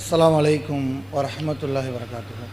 அஸ்லாம் வலைக்கும் வரமத்துல்லாஹி வரகாத்துஹு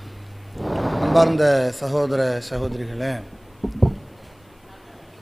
அன்பார்ந்த சகோதர சகோதரிகளே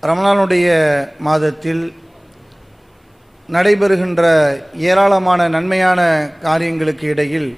ரமலானுடைய மாதத்தில் நடைபெறுகின்ற ஏராளமான நன்மையான காரியங்களுக்கு இடையில்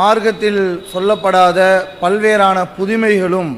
மார்க்கத்தில் சொல்லப்படாத பல்வேறான புதுமைகளும்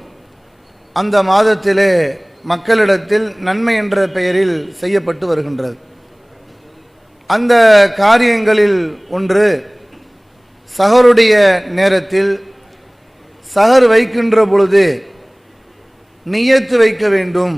அந்த மாதத்திலே மக்களிடத்தில் நன்மை என்ற பெயரில் செய்யப்பட்டு வருகின்றது. அந்த காரியங்களில் ஒன்று சகருடைய நேரத்தில் சகர் வைக்கின்ற பொழுது நியத்து வைக்க வேண்டும்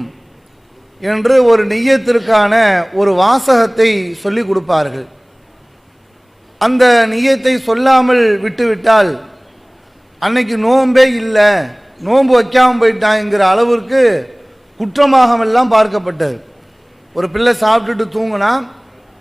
என்று ஒரு நியத்திற்கான ஒரு வாசகத்தை சொல்லிக் கொடுப்பார்கள். அந்த நியத்தை சொல்லாமல் விட்டுவிட்டால் அன்னைக்கு நோன்பே இல்லை நோன்பு வைக்காமல் போயிட்டாங்கிற அளவிற்கு குற்றமாகமெல்லாம் பார்க்கப்பட்டது. ஒரு பிள்ளை சாப்பிட்டுட்டு தூங்கினா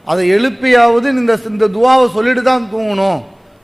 அதை எழுப்பியாவது இந்த இந்த துவாவை சொல்லிட்டு தான் தூங்கணும்.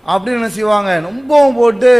அப்படின்னு என்ன செய்வாங்க? ரொம்பவும் போட்டு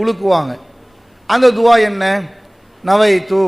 உழுக்குவாங்க. அந்த துவா என்ன? நவை தூ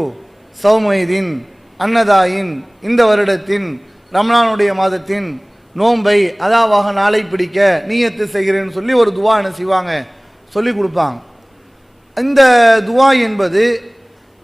சௌமைதீன் அன்னதாயின் இந்த வருடத்தின் ரமணானுடைய மாதத்தின் நோன்பை அதாவாக நாளை பிடிக்க நீயத்து செய்கிறேன்னு சொல்லி ஒரு துவா என்ன செய்வாங்க? சொல்லி கொடுப்பாங்க. இந்த துவா என்பது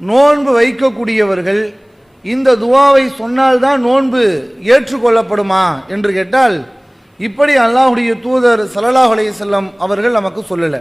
நோன்பு வைக்கக்கூடியவர்கள் இந்த துவாவை சொன்னால்தான் நோன்பு ஏற்றுக்கொள்ளப்படுமா என்று கேட்டால் இப்படி அல்லாஹுடைய தூதர் ஸல்லல்லாஹு அலைஹி அவர்கள் நமக்கு சொல்லலை.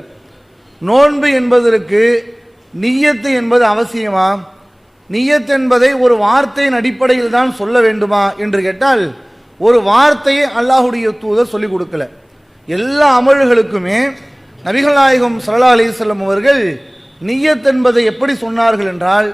நோன்பு என்பதற்கு நிய்யத்து என்பது அவசியமா? நிய்யத் என்பதை ஒரு வார்த்தையின் அடிப்படையில் தான் சொல்ல வேண்டுமா என்று கேட்டால் ஒரு வார்த்தையை அல்லாஹுடைய தூதர் சொல்லிக் கொடுக்கல. எல்லா அமல்களுக்குமே நபிகள் நாயகம் ஸல்லல்லாஹு அலைஹி அவர்கள் நிய்யத் என்பதை எப்படி சொன்னார்கள் என்றால்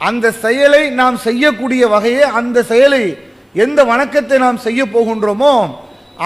அந்த செயலை நாம் செய்யக்கூடிய வகையே அந்த செயலை. எந்த வணக்கத்தை நாம் செய்ய போகின்றோமோ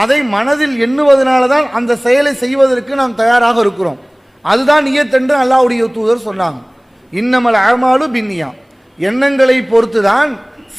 அதை மனதில் எண்ணுவதனால தான் அந்த செயலை செய்வதற்கு நாம் தயாராக இருக்கிறோம். அதுதான் நியத்தென்று அல்லாவுடைய தூதர் சொன்னாங்க. இன்னமல் அழமாலு பின்னியா. எண்ணங்களை பொறுத்து தான்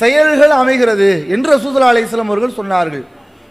செயல்கள் அமைகிறது என்று ரசூதுல்லா அலைஹிஸ்ஸலாம் அவர்கள் சொன்னார்கள்.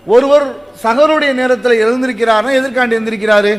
ஒருவர் சகருடைய நேரத்தில் எழுந்திருக்கிறார்னா எதிர்காண்டு எழுந்திருக்கிறாரு?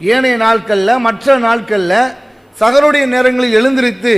ஏனைய நாட்களில் மற்ற நாட்களில் சகருடைய நேரங்களில் எழுந்திருத்து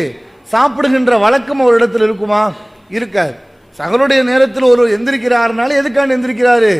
சாப்பிடுகின்ற வழக்கம் ஒரு இடத்துல இருக்குமா? இருக்காது. சகருடைய நேரத்தில் ஒரு எந்திரிக்கிறாருனால எதுக்காண்டு எந்திரிக்கிறாரு?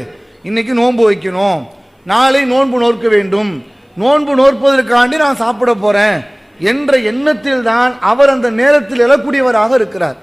இன்னைக்கு நோன்பு வைக்கணும். நாளை நோன்பு நோற்க வேண்டும். நோன்பு நோற்பதற்காண்டி நான் சாப்பிட போறேன். என்ற எண்ணத்தில் தான் அவர் அந்த நேரத்தில் எழக்கூடியவராக இருக்கிறார்.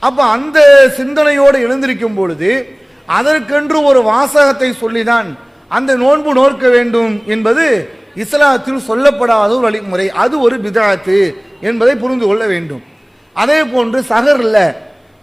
அப்போ அந்த சிந்தனையோடு எழுந்திருக்கும் பொழுது அதற்கென்று ஒரு வாசகத்தை சொல்லிதான் அந்த நோன்பு நோக்க வேண்டும் என்பது இஸ்லாத்தில் சொல்லப்படாத ஒரு வழிமுறை. அது ஒரு பிதாத்து என்பதை புரிந்து கொள்ள வேண்டும். அதே போன்று சகர்ல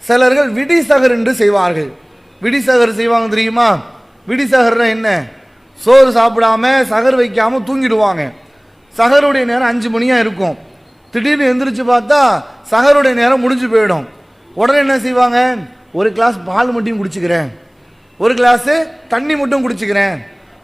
சிலர்கள் விடி சகர் என்று செய்வார்கள். விடி சகர் செய்வாங்க தெரியுமா? விடி சகர்னா என்ன? சோறு சாப்பிடாம சகர் வைக்காமல் தூங்கிடுவாங்க. சகருடைய நேரம் அஞ்சு மணியாக இருக்கும். திடீர்னு எந்திரிச்சு பார்த்தா சகருடைய நேரம் முடிஞ்சு போயிடும். உடனே என்ன செய்வாங்க? ஒரு கிளாஸ் பால் மட்டும் குடிச்சுக்கிறேன். ஒரு கிளாஸு தண்ணி மட்டும் குடிச்சுக்கிறேன்.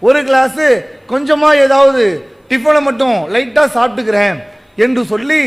ஒரு கிளாஸு கொஞ்சமாக ஏதாவது டிஃபனை மட்டும் லைட்டாக சாப்பிட்டுக்கிறேன் என்று சொல்லி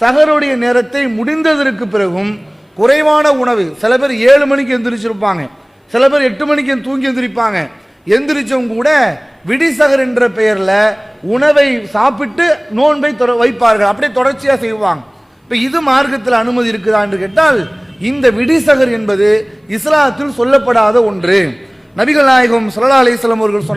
சகருடைய நேரத்தை முடிந்ததற்கு பிறகும் குறைவான உணவு சில பேர் ஏழு மணிக்கு எந்திரிச்சிருப்பாங்க சில பேர் எட்டு மணிக்கு தூங்கி எந்திரிப்பாங்க. எந்திரிச்சவங்க கூட விடிசகர் என்ற பெயரில் உணவை சாப்பிட்டு நோன்பை தொட- வைப்பார்கள். அப்படியே தொடர்ச்சியாக செய்வாங்க. இப்போ இது மார்க்கத்தில் அனுமதி இருக்குதா என்று கேட்டால் இந்த விடிசகர் என்பது இஸ்லாத்தில் சொல்லப்படாத ஒன்று. நபிகள் நாயகம் சுல்லா அலைஹி அவர்கள்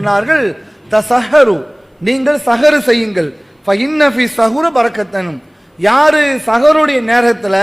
சொன்னார்கள் தசஹரு நீங்கள் சஹரு செய்யுங்கள். ஃபஇன்ன ஃபி சஹுர பறக்கத்தனும் யாரு சகருடைய நேரத்தில்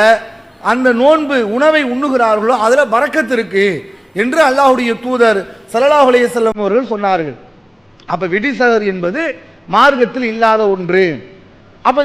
அந்த நோன்பு உணவை உண்ணுகிறார்களோ அதுல பறக்கத்து இருக்கு என்று அல்லாஹுடைய தூதர் ஸல்லல்லாஹு அலைஹி அவர்கள் சொன்னார்கள். அப்ப விடிசகர் என்பது மார்க்கத்தில் இல்லாத ஒன்று. அப்ப